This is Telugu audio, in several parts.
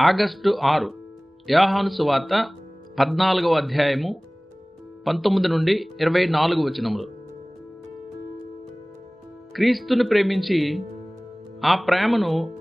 ఆగస్టు ఆరు యాహాను సువార్త పద్నాలుగవ అధ్యాయము పంతొమ్మిది నుండి ఇరవై నాలుగు వచనములు. క్రీస్తుని ప్రేమించి ఆ ప్రేమను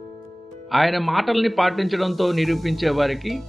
ఆయన మాటల్ని పాటించడంతో నిరూపించే వారికి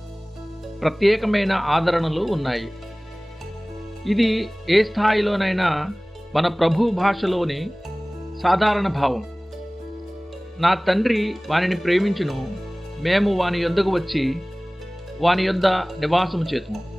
ప్రత్యేకమైన ఆదరణలు ఉన్నాయి. ఇది ఏ స్థాయిలోనైనా మన ప్రభు భాషలోని సాధారణ భావం. నా తండ్రి వానిని ప్రేమించును మేము వాని యొద్దకు వచ్చి వాని యొద్ద నివాసము చేతుము.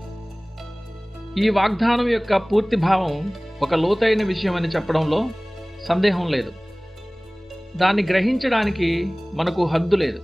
ఈ వాగ్దానం యొక్క పూర్తి భావం ఒక లోతైన విషయం అని చెప్పడంలో సందేహం లేదు. దాన్ని గ్రహించడానికి మనకు హద్దు లేదు.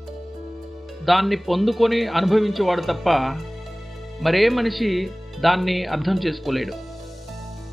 దాన్ని పొందుకొని అనుభవించేవాడు తప్ప మరే మనిషి దాన్ని అర్థం చేసుకోలేడు.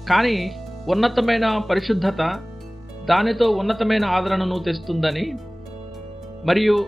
కానీ ఉన్నతమైన పరిశుద్ధత దానితో ఉన్నతమైన ఆదరణను తెస్తుందని మరియు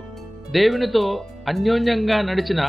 దేవునితో అన్యోన్యంగా నడిచిన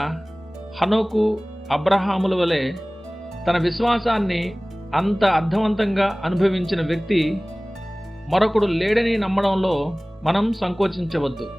హనోకు అబ్రహాముల వలె తన విశ్వాసాన్ని అంత అర్థవంతంగా అనుభవించిన వ్యక్తి మరొకడు లేడని నమ్మడంలో మనం సంకోచించవద్దు.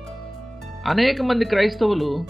అనేక మంది క్రైస్తవులు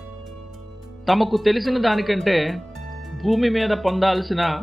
తమకు తెలిసిన దానికంటే భూమి మీద పొందాల్సిన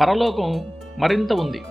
పరలోకం మరింత ఉంది.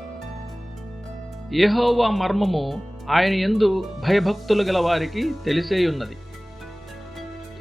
ఏహోవా మర్మము ఆయన ఎందు భయభక్తులు గల వారికి తెలిసేయున్నది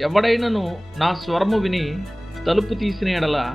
ఎవడైనను నా స్వరము విని తలుపు తీసిన ఎడల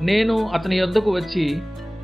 నేను అతని యొద్దకు వచ్చి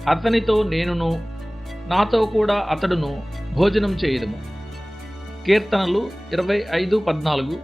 అతనితో నేనును నాతో కూడా అతడును భోజనం చేయదము. కీర్తనలు ఇరవై ఐదు పద్నాలుగు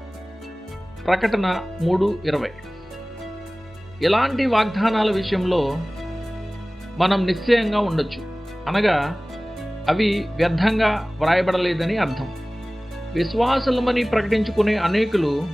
ప్రకటన మూడు ఇరవై. ఇలాంటి వాగ్దానాల విషయంలో మనం నిశ్చయంగా ఉండొచ్చు. అనగా అవి వ్యర్థంగా వ్రాయబడలేదని అర్థం. విశ్వాసులమని ప్రకటించుకునే అనేకులు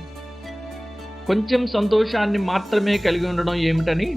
కొంచెం సంతోషాన్ని మాత్రమే కలిగి ఉండడం ఏమిటని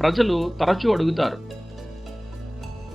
ప్రజలు తరచూ అడుగుతారు.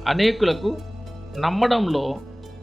అనేకులకు నమ్మడంలో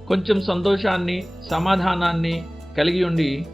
కొంచెం సంతోషాన్ని సమాధానాన్ని కలిగి ఉండి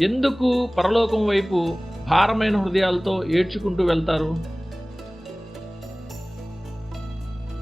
ఎందుకు పరలోకం వైపు భారమైన హృదయాలతో ఏడ్చుకుంటూ వెళ్తారు?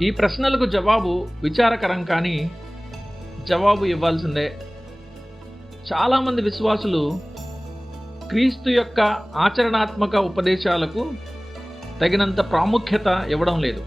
ఈ ప్రశ్నలకు జవాబు విచారకరం కానీ జవాబు ఇవ్వాల్సిందే. చాలామంది విశ్వాసులు క్రీస్తు యొక్క ఆచరణాత్మక ఉపదేశాలకు తగినంత ప్రాముఖ్యత ఇవ్వడం లేదు.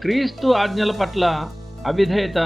క్రీస్తు ఆజ్ఞల పట్ల అవిధేయత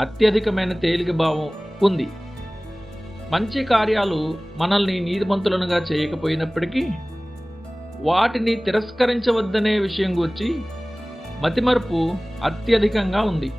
అత్యధికమైన తేలిక భావం ఉంది. మంచి కార్యాలు మనల్ని నీతిమంతులనుగా చేయకపోయినప్పటికీ వాటిని తిరస్కరించవద్దనే విషయం గురించి మతిమరుపు అత్యధికంగా ఉంది.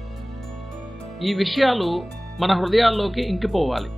ఈ విషయాలు మన హృదయాల్లోకి ఇంకిపోవాలి.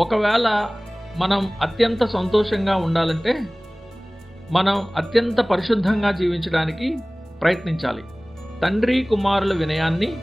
ఒకవేళ మనం అత్యంత సంతోషంగా ఉండాలంటే మనం అత్యంత పరిశుద్ధంగా జీవించడానికి ప్రయత్నించాలి. తండ్రి కుమారుల వినయాన్ని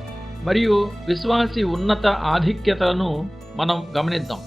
మరియు విశ్వాసి ఉన్నత ఆధిక్యతలను మనం గమనిద్దాం.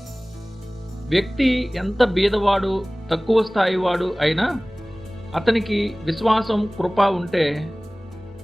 వ్యక్తి ఎంత బీదవాడు తక్కువ స్థాయివాడు అయినా అతనికి విశ్వాసం కృప ఉంటే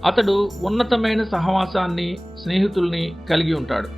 అతడు ఉన్నతమైన సహవాసాన్ని స్నేహితుల్ని కలిగి ఉంటాడు.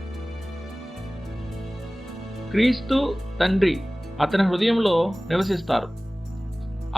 క్రీస్తు తండ్రి అతని హృదయంలో నివసిస్తారు.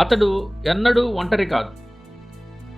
అతడు ఎన్నడూ ఒంటరి కాదు.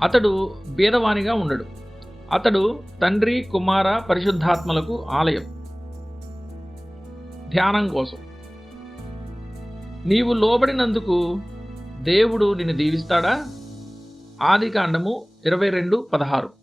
అతడు బీదవానిగా ఉండడు. అతడు తండ్రి కుమార పరిశుద్ధాత్మలకు ఆలయం. ధ్యానం కోసం. నీవు లోబడినందుకు దేవుడు నిన్ను దీవిస్తాడా? ఆది కాండము ఇరవై రెండు పదహారు.